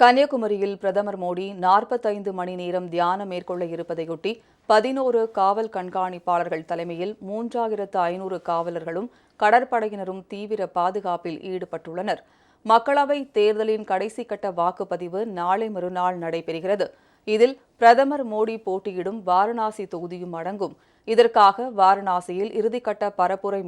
கன்னியாகுமரியில் பிரதமர் மோடி நாற்பத்தைந்து மணி நேரம் தியானம் மேற்கொள்ள இருப்பதையொட்டி பதினோரு காவல் கண்காணிப்பாளர்கள் தலைமையில் மூன்றாயிரத்து ஐநூறு காவலர்களும் கடற்படையினரும் தீவிர பாதுகாப்பில் ஈடுபட்டுள்ளனர். மக்களவை தேர்தலின் கடைசி கட்ட வாக்குப்பதிவு நாளை மறுநாள் நடைபெறுகிறது. இதில் பிரதமர் மோடி போட்டியிடும் வாரணாசி தொகுதியும் அடங்கும். இதற்காக வாரணாசியில் இறுதிக்கட்ட பரப்புரை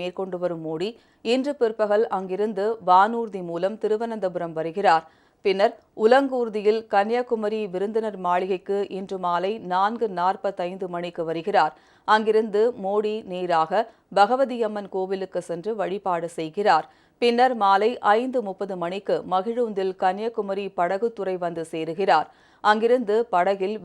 மேற்கொண்டு வரும் மோடி இன்று பிற்பகல் அங்கிருந்து வானூர்தி மூலம் திருவனந்தபுரம் வருகிறார். பின்னர் உலங்கூர்தியில் கன்னியாகுமரி விருந்தினர் மாளிகைக்கு இன்று மாலை நான்கு நாற்பத்தைந்து மணிக்கு வருகிறார். அங்கிருந்து மோடி நேராக பகவதியம்மன் கோவிலுக்கு சென்று வழிபாடு செய்கிறார். பின்னர் மாலை ஐந்து முப்பது மணிக்கு மகிழுந்தில் கன்னியாகுமரி படகுத்துறை வந்து சேருகிறார். அங்கிருந்து படகில்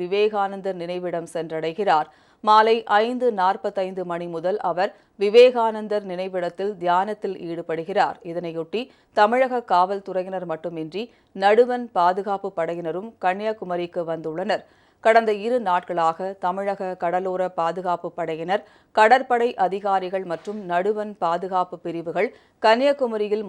விவேகானந்தர் நினைவிடம் சென்றடைகிறார். மாலை ஐந்து நாற்பத்தைந்து மணி முதல் அவர் விவேகானந்தர் நினைவிடத்தில் தியானத்தில் ஈடுபடுகிறார். இதனையொட்டி தமிழக காவல்துறையினர் மட்டுமின்றி நடுவன் பாதுகாப்பு படையினரும் கன்னியாகுமரிக்கு வந்துள்ளனர். கடந்த இரு நாட்களாக தமிழக கடலோர பாதுகாப்பு படையினர் கடற்படை அதிகாரிகள் மற்றும் நடுவன் பாதுகாப்பு பிரிவுகள் கன்னியாகுமரியில்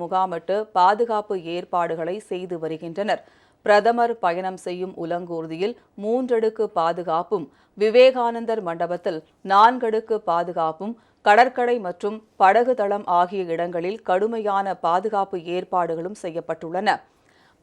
முகாமிட்டு பாதுகாப்பு ஏற்பாடுகளை செய்து வருகின்றனர். பிரதமர் பயணம் செய்யும் உலங்கூர்தியில் மூன்றடுக்கு பாதுகாப்பும் விவேகானந்தர் மண்டபத்தில் நான்கடுக்கு பாதுகாப்பும் கடற்கரை மற்றும் படகு தளம் ஆகிய இடங்களில் கடுமையான பாதுகாப்பு ஏற்பாடுகளும் செய்யப்பட்டுள்ளன.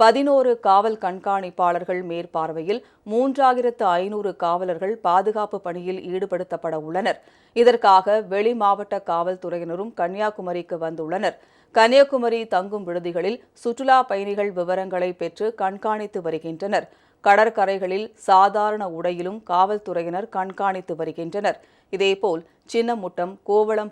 பதினோரு காவல் கண்காணிப்பாளர்கள் மேற்பார்வையில் மூன்றாயிரத்து ஐநூறு காவலர்கள் பாதுகாப்பு பணியில் ஈடுபடுத்தப்பட உள்ளனர். இதற்காக வெளி மாவட்ட காவல்துறையினரும் கன்னியாகுமரிக்கு வந்துள்ளனர். கன்னியாகுமரி தங்கும் விடுதிகளில் சுற்றுலா பயணிகள் விவரங்களை பெற்று கண்காணித்து வருகின்றனர். கடற்கரைகளில் சாதாரண உடையிலும் காவல்துறையினர் கண்காணித்து வருகின்றனர். இதேபோல் சின்னமுட்டம் கோவளம்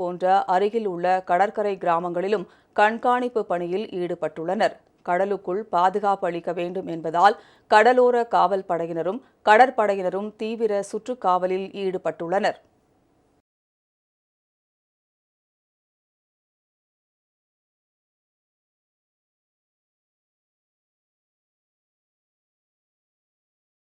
போன்ற அருகில் உள்ள கடற்கரை கிராமங்களிலும் கண்காணிப்பு பணியில் ஈடுபட்டுள்ளனர். கடலுக்குள் பாதுகாப்பு அளிக்க வேண்டும் என்பதால் கடலோர காவல் படையினரும் கடற்படையினரும் தீவிர சுற்றுக்காவலில் ஈடுபட்டுள்ளனர்.